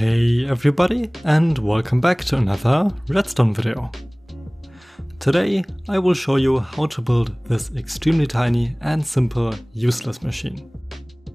Hey everybody and welcome back to another Redstone video. Today I will show you how to build this extremely tiny and simple useless machine.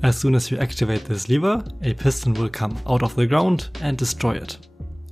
As soon as you activate this lever, a piston will come out of the ground and destroy it.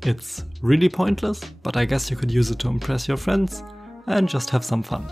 It's really pointless, but I guess you could use it to impress your friends and just have some fun.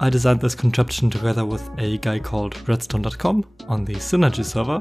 I designed this contraption together with a guy called redstone.com on the Synergy server.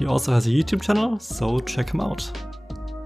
He also has a YouTube channel, so check him out.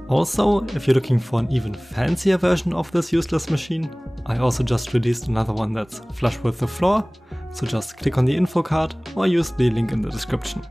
Also, if you're looking for an even fancier version of this useless machine, I also just released another one that's flush with the floor, so just click on the info card or use the link in the description.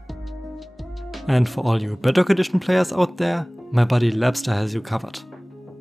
And for all you Bedrock Edition players out there, my buddy Labster has you covered.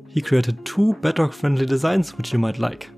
He created two Bedrock friendly designs which you might like.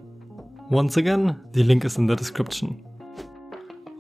Once again, the link is in the description.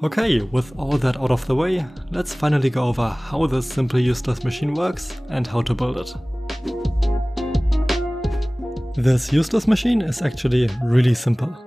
Okay, with all that out of the way, let's finally go over how this simple useless machine works and how to build it. This useless machine is actually really simple.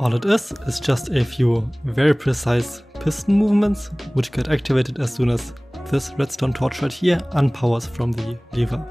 All it is is just a few very precise piston movements which get activated as soon as this redstone torch right here unpowers from the lever.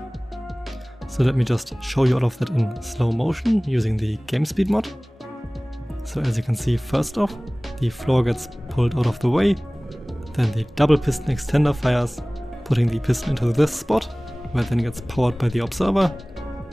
So let me just show you all of that in slow motion using the game speed mod. So as you can see first off, the floor gets pulled out of the way, then the double piston extender fires, putting the piston into this spot, where it then gets powered by the observer,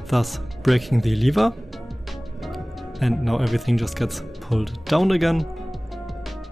thus breaking the lever, and now everything just gets pulled down again,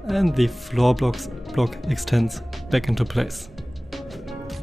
and the floor blocks block extends back into place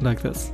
like this.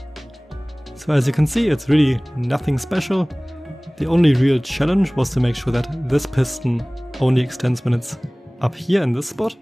So as you can see, it's really nothing special. The only real challenge was to make sure that this piston only extends when it's up here in this spot,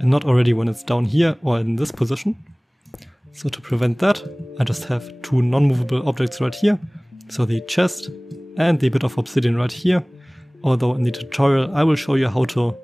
and not already when it's down here or in this position. So to prevent that, I just have two non-movable objects right here, so the chest and the bit of obsidian right here, although in the tutorial I will show you how to,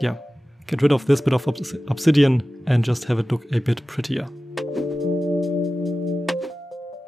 yeah, get rid of this bit of obs obsidian and just have it look a bit prettier.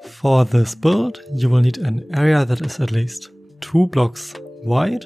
For this build, you will need an area that is at least 2 blocks wide,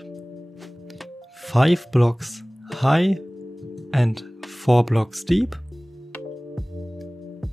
5 blocks high and 4 blocks deep.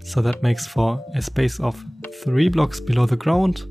So that makes for a space of 3 blocks below the ground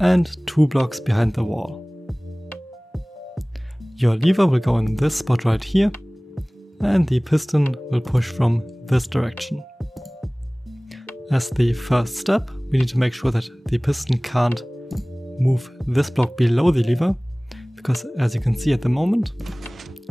and 2 blocks behind the wall. Your lever will go in this spot right here and the piston will push from this direction. As the first step, we need to make sure that the piston can't move this block below the lever, because as you can see at the moment,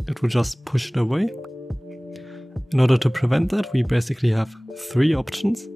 it will just push it away. In order to prevent that, we basically have three options.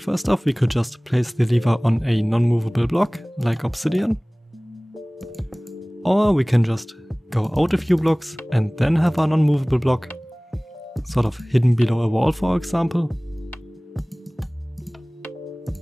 First off, we could just place the lever on a non-movable block, like obsidian. Or we can just go out a few blocks and then have a non-movable block, sort of hidden below a wall for example.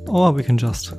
Or we can just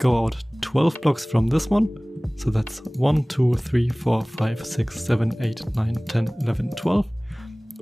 go out 12 blocks from this one. So that's 1, 2, 3, 4, 5, 6, 7, 8, 9, 10, 11, 12.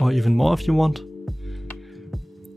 Or even more if you want.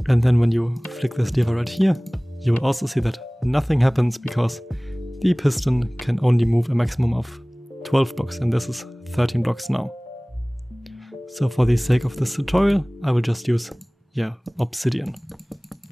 And then when you flick this lever right here, you will also see that nothing happens because the piston can only move a maximum of 12 blocks and this is 13 blocks now. So for the sake of this tutorial, I will just use, yeah, obsidian.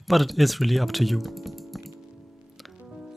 But it is really up to you.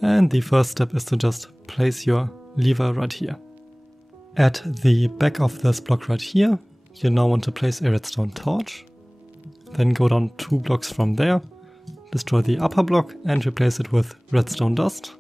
And the first step is to just place your lever right here. At the back of this block right here, you now want to place a redstone torch. Then go down two blocks from there, destroy the upper block and replace it with redstone dust.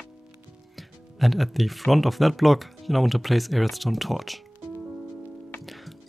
And at the front of that block, you now want to place a redstone torch.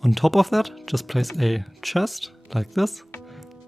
On top of that, just place a chest, like this.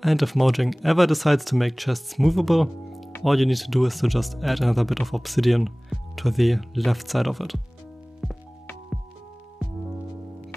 And if Mojang ever decides to make chests movable, all you need to do is to just add another bit of obsidian to the left side of it.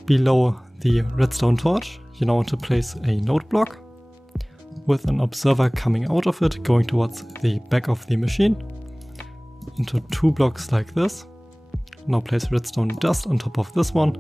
Below the redstone torch, you now want to place a note block with an observer coming out of it, going towards the back of the machine, into two blocks like this. Now place redstone dust on top of this one,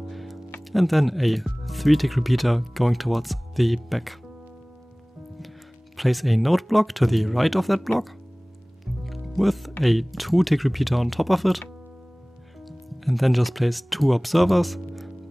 and then a 3 tick repeater going towards the back. Place a note block to the right of that block, with a 2 tick repeater on top of it. And then just place two observers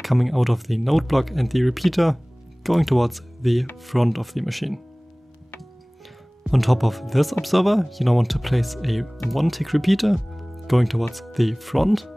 coming out of the note block and the repeater going towards the front of the machine. On top of this observer, you now want to place a one tick repeater going towards the front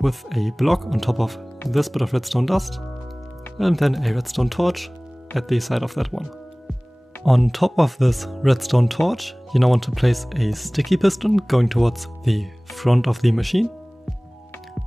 with a block on top of this bit of redstone dust and then a redstone torch at the side of that one. On top of this redstone torch, you now want to place a sticky piston going towards the front of the machine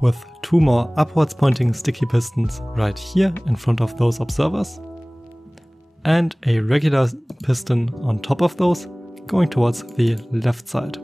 with two more upwards pointing sticky pistons right here in front of those observers and a regular piston on top of those going towards the left side.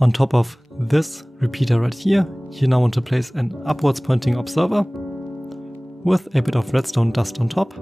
On top of this repeater right here, you now want to place an upwards pointing observer with a bit of redstone dust on top,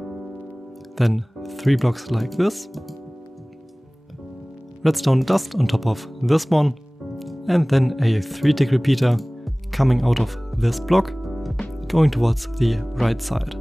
then three blocks like this, redstone dust on top of this one, and then a 3 tick repeater coming out of this block, going towards the right side.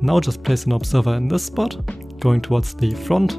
Now just place an observer in this spot, going towards the front,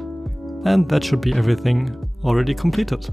and that should be everything already completed.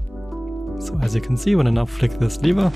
So as you can see, when I now flick this lever,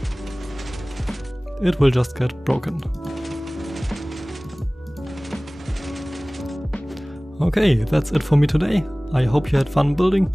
it will just get broken. Okay, that's it for me today. I hope you had fun building,